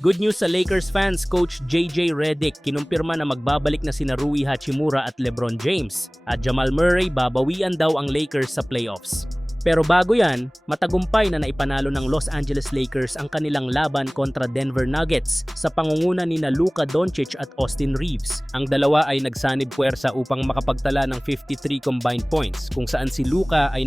Good news sa Lakers fans, Coach JJ Redick kinumpirma na magbabalik na sina Rui Hachimura at LeBron James at Jamal Murray babawian daw ang Lakers sa playoffs. Pero bago yan, matagumpay na naipanalo ng Los Angeles Lakers ang kanilang laban kontra Denver Nuggets sa pangunguna ni Luka Doncic at Austin Reeves. Ang dalawa ay nagsanib puwersa upang makapagtala ng 53 combined points kung saan si Luka ay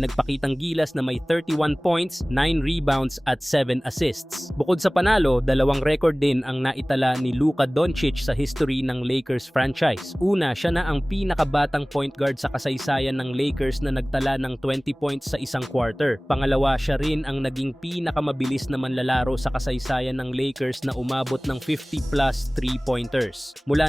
nagpakitang gilas na may 31 points, 9 rebounds at 7 assists. Bukod sa panalo, dalawang record din ang naitala ni Luka Doncic sa history ng Lakers franchise. Una, siya na ang pinakabatang point guard sa kasaysayan ng Lakers na nagtala ng 20 points sa isang quarter. Pangalawa, siya rin ang naging pinakamabilis na manlalaro sa kasaysayan ng Lakers na umabot ng 50 plus 3-pointers. Mula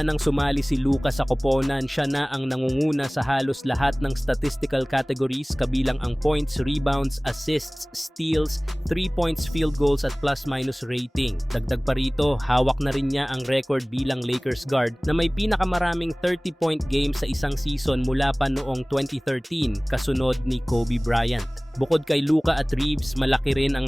nang sumali si Luka sa koponan, siya na ang nangunguna sa halos lahat ng statistical categories kabilang ang points, rebounds, assists, steals, 3 points, field goals at plus-minus rating. Dagdag pa rito, hawak na rin niya ang record bilang Lakers guard na may pinakamaraming 30-point game sa isang season mula pa noong 2013 kasunod ni Kobe Bryant. Bukod kay Luka at Reeves, malaki rin ang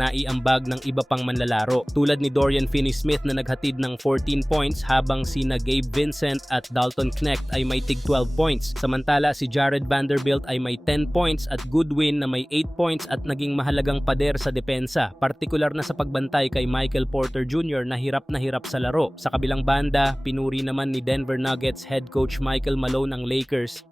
naiambag ng iba pang manlalaro tulad ni Dorian Finney-Smith na naghatid ng 14 points habang sina Gabe Vincent at Dalton Knecht ay may tig 12 points. Samantala si Jared Vanderbilt ay may 10 points at Goodwin na may 8 points at naging mahalagang pader sa depensa, partikular na sa pagbantay kay Michael Porter Jr. na hirap na hirap sa laro. Sa kabilang banda, pinuri naman ni Denver Nuggets head coach Michael Malone ng Lakers,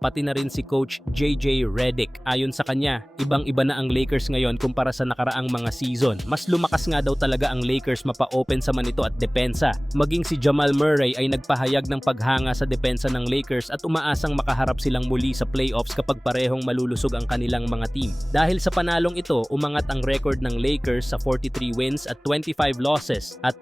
pati na rin si coach JJ Redick. Ayon sa kanya, ibang-iba na ang Lakers ngayon kumpara sa nakaraang mga season. Mas lumakas nga daw talaga ang Lakers mapa-open sa manito at depensa. Maging si Jamal Murray ay nagpahayag ng paghanga sa depensa ng Lakers at umaasang makaharap silang muli sa playoffs kapag parehong malulusog ang kanilang mga team. Dahil sa panalong ito, umangat ang record ng Lakers sa 43 wins at 25 losses at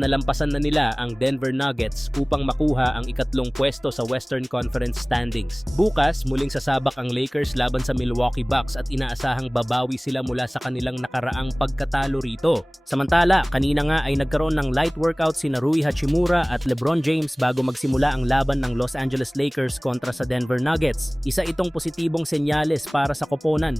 nalampasan na nila ang Denver Nuggets upang makuha ang ikatlong pwesto sa Western Conference standings. Bukas, muling sasabak ang Lakers laban sa Milwaukee Bucks at inaasahang babawi sila mula sa kanilang nakaraang pagkatalo rito. Samantala, kanina nga ay nagkaroon ng light workout si Rui Hachimura at LeBron James bago magsimula ang laban ng Los Angeles Lakers kontra sa Denver Nuggets. Isa itong positibong senyales para sa koponan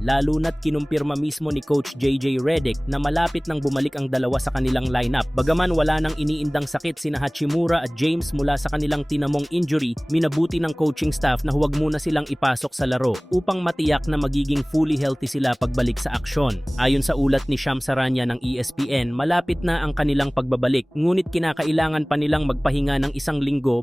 lalo na't kinumpirma mismo ni Coach JJ Redick na malapit nang bumalik ang dalawa sa kanilang lineup. Bagaman wala nang iniindang sakit sina Hachimura at James mula sa kanilang tinamong injury, minabuti ng coaching staff na huwag muna silang ipasok sa laro upang matiyak na magiging fully healthy sila pagbalik sa aksyon. Ayon sa ulat ni Sham Saranya ng ESPN, malapit na ang kanilang pagbabalik ngunit kinakailangan pa nilang magpahinga ng isang linggo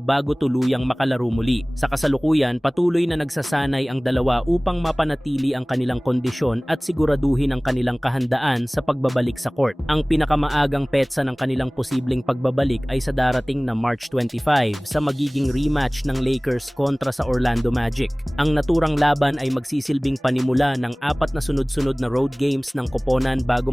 bago tuluyang makalaro muli. Sa kasalukuyan, patuloy na nagsasanay ang dalawa upang mapanatili ang kanilang kondisyon at siguraduhin ang kanilang kahandaan sa pagbabalik sa court. Ang pinakamaagang petsa ng kanilang posibleng pagbabalik ay sa darating na March 25 sa magiging rematch ng Lakers kontra sa Orlando Magic. Ang naturang laban ay magsisilbing panimula ng apat na sunod-sunod na road games ng koponan bago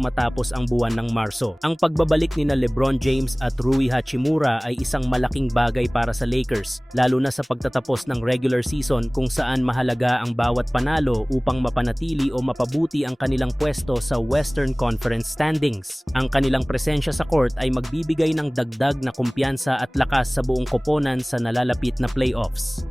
matapos ang buwan ng Marso. Ang pagbabalik ni na LeBron James at Rui Hachimura ay isang malaking bagay para sa Lakers, lalo na sa pagtatapos ng regular season kung saan mahalaga ang bawat panalo upang mapanatili o mapabuti ang kanilang pwesto sa Western Conference standings. Ang kanilang presensya sa court ay magbibigay ng dagdag na kumpiyansa at lakas sa buong koponan sa nalalapit na playoffs.